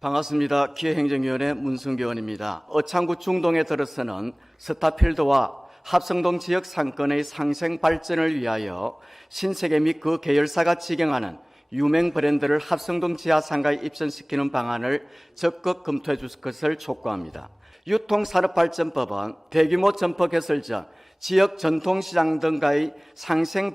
반갑습니다. 기회행정위원회 문승기 의원입니다. 어창구 중동에 들어서는 스타필드와 합성동 지역 상권의 상생 발전을 위하여 신세계 및 그 계열사가 지경하는 유명 브랜드를 합성동 지하상가에 입선시키는 방안을 적극 검토해 주실 것을 촉구합니다. 유통산업발전법은 대규모 점포 개설 전 지역 전통시장 등과의 상생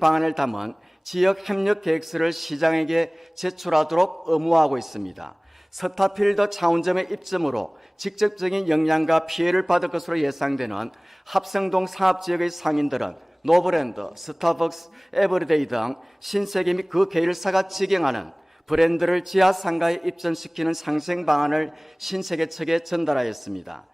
방안을 담은 지역 협력 계획서를 시장에게 제출하도록 의무화하고 있습니다. 스타필드 차원점의 입점으로 직접적인 영향과 피해를 받을 것으로 예상되는 합성동 상업지역의 상인들은 노브랜드, 스타벅스, 에브리데이 등 신세계 및 그 계열사가 직영하는 브랜드를 지하 상가에 입점시키는 상생 방안을 신세계 측에 전달하였습니다.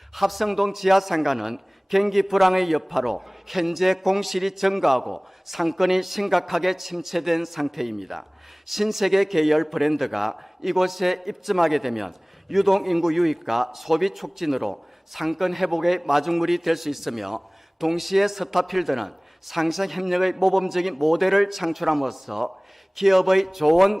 합성동 지하 상가는 경기 불황의 여파로 현재 공실이 증가하고 상권이 심각하게 침체된 상태입니다. 신세계 계열 브랜드가 이곳에 입점하게 되면 유동 인구 유입과 소비 촉진으로 상권 회복의 마중물이 될 수 있으며 동시에 스타필드는 상생 협력의 모범적인 모델을 창출함으로써 기업의 좋은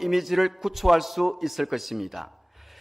이미지를 구축할 수 있을 것입니다.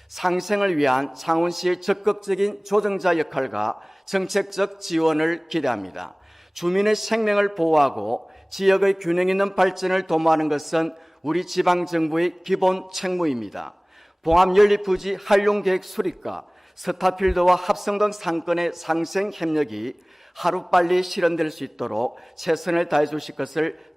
상생을 위한 창원시의 적극적인 조정자 역할과 정책적 지원을 기대합니다. 주민의 생명을 보호하고 지역의 균형 있는 발전을 도모하는 것은 우리 지방 정부의 기본 책무입니다. 봉합 연립부지 활용계획 수립과 스타필드와 합성동 상권의 상생 협력이 하루빨리 실현될 수 있도록 최선을 다해 주실 것을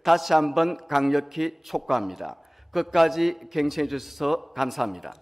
다시 한번 강력히 촉구합니다. 끝까지 경청해 주셔서 감사합니다.